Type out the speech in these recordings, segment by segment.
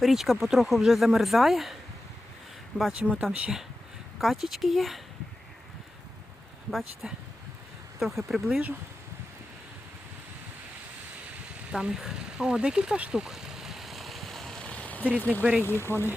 Річка потроху вже замерзає. Бачимо, там ще качечки є. Бачите, трохи приближу. Там їх. О, декілька штук. З різних берегів вони.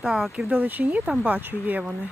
Так, і в далечині там бачу є вони.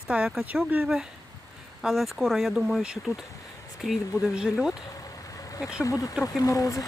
Стая качок живе, але скоро я думаю, що тут скрізь буде вже льот, якщо будуть трохи морози.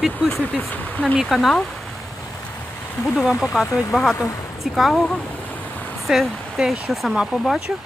Підписуйтесь на мій канал. Буду вам показувати багато цікавого. Все те, що сама побачу,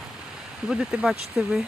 будете бачити ви.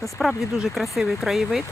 Насправді дуже красивий краєвид.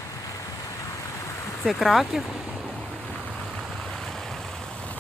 Це Краків.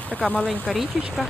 Така маленька річечка.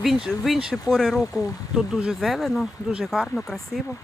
В інші, пори року тут дуже зелено, дуже гарно, красиво.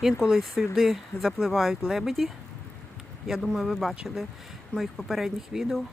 Інколи сюди запливають лебеді. Я думаю, ви бачили в моїх попередніх відео.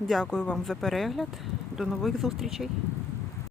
Дякую вам за перегляд. До нових зустрічей.